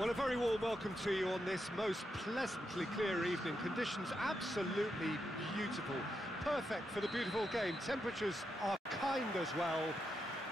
Well, a very warm welcome to you on this most pleasantly clear evening. Conditions absolutely beautiful. Perfect for the beautiful game. Temperatures are kind as well.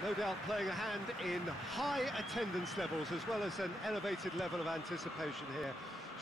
No doubt playing a hand in high attendance levels as well as an elevated level of anticipation here.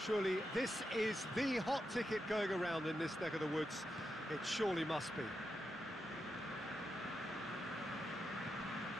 Surely this is the hot ticket going around in this neck of the woods. It surely must be.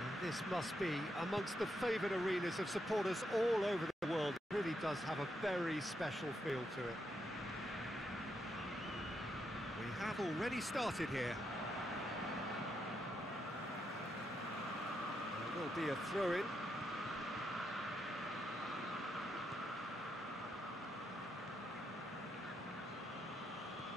And this must be amongst the favoured arenas of supporters all over the world. Really does have a very special feel to it. We have already started here. There will be a throw-in.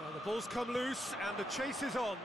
Well, the ball's come loose and the chase is on.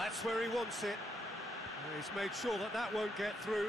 That's where he wants it. He's made sure that that won't get through.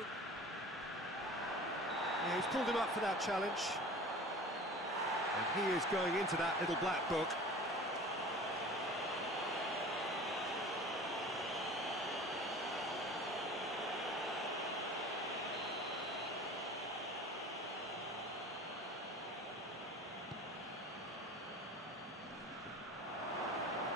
Yeah, he's pulled him up for that challenge. And he is going into that little black book.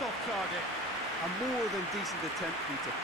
Just off target. A more than decent attempt, Peter.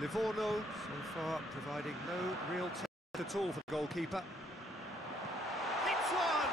Livorno, so far, providing no real test at all for the goalkeeper. Hits one!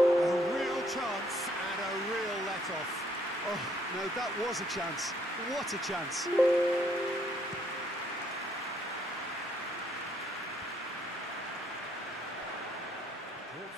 A real chance and a real let-off. Oh, no, that was a chance. What a chance.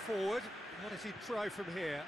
Forward. What does he try from here?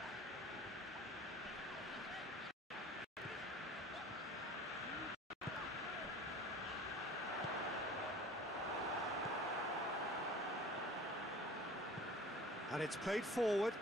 And it's played forward.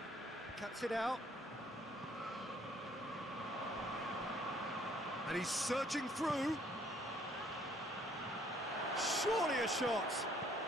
Cuts it out. And he's searching through. Surely a shot.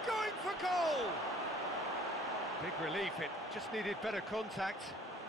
Going for goal. Big relief, it just needed better contact.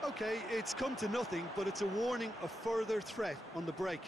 Okay, it's come to nothing, but it's a warning of further threat on the break.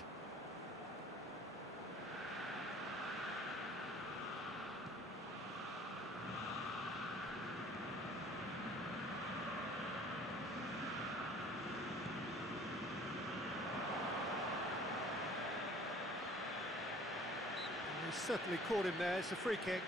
He certainly caught him there, it's a free kick.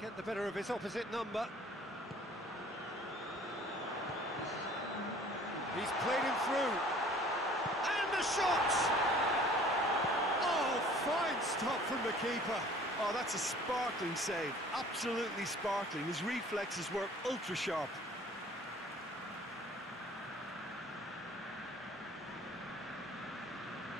Get the better of his opposite number. He's played him through. And the shot! Oh, fine stop from the keeper. Oh, that's a sparkling save. Absolutely sparkling. His reflexes were ultra sharp.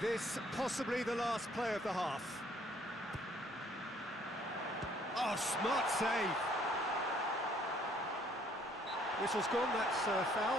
This possibly the last play of the half. Oh, smart save. Whistle's gone, that's uh, foul.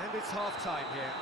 And it's half-time here.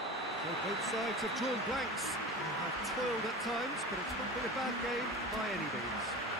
So both sides have drawn blanks. They have toiled at times, but it's not been a bad game by any means.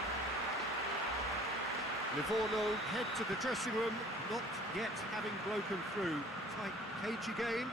Livorno head to the dressing room, not yet having broken through. Tight, cagey game.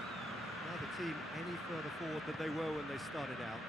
Neither team any further forward than they were when they started out.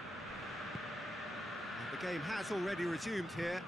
And the game has already resumed here.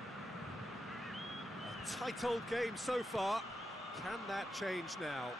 A tight old game so far. Can that change now?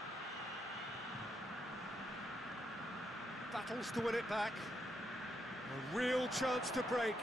Battles to win it back. A real chance to break.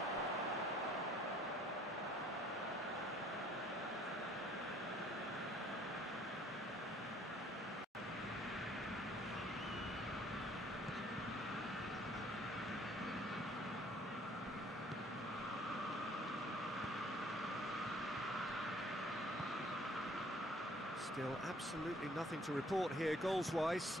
Still absolutely nothing to report here goals-wise.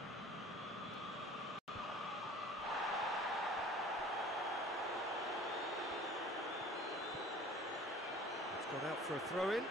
It's gone out for a throw-in.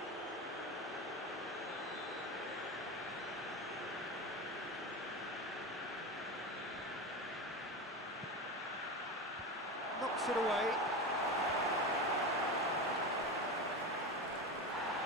Knocks it away.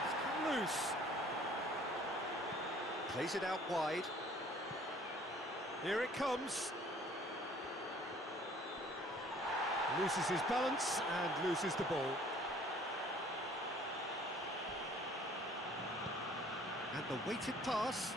It's come loose. Plays it out wide. Here it comes. Loses his balance and loses the ball. And the weighted pass.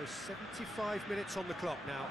Almost 75 minutes on the clock now.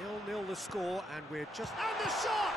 Nil-nil the score, and we're just... And the shot!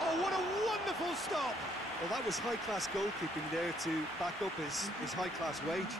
Oh, what a wonderful stop! Well, that was high-class goalkeeping there to back up his, his high-class wage.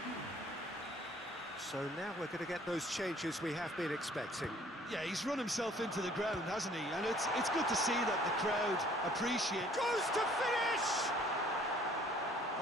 So now we're going to get those changes we have been expecting. Yeah, he's run himself into the ground, hasn't he? And it's it's good to see that the crowd appreciate... Goes to finish!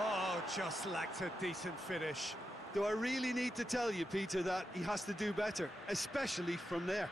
Oh, just lacked a decent finish. Do I really need to tell you, Peter, that he has to do better, especially from there?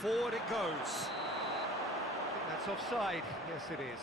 Forward it goes. That's offside. Yes, it is.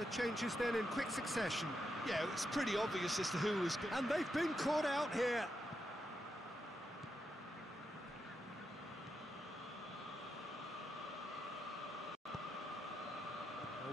Of changes then in quick succession. Yeah, it's pretty obvious as to who was... And they've been caught out here.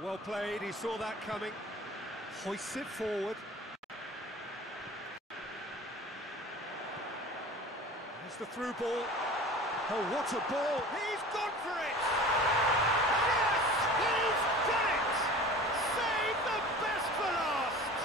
Well played, he saw that coming. Hoists it forward. There's the through ball. Oh, what a ball! He's gone for it! Yes, he's done it! Save the best for last!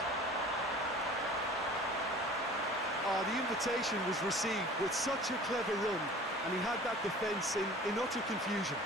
Oh, the invitation was received with such a clever run, and he had that defence in, in utter confusion.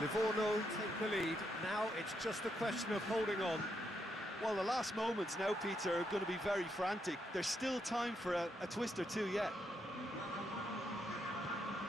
Livorno take the lead. Now it's just a question of holding on. Well, the last moments now, Peter, are going to be very frantic. There's still time for a, a twist or two yet.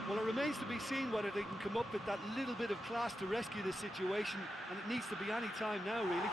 Well, it remains to be seen whether they can come up with that little bit of class to rescue this situation, and it needs to be any time now, really.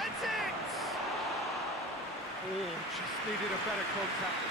Heads it! Oh, just needed a better contact.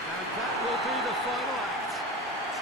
And that will be the final act.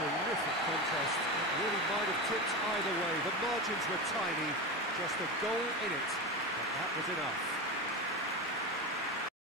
Terrific contest. It really might have tipped either way. The margins were tiny, just a goal in it. But that was enough.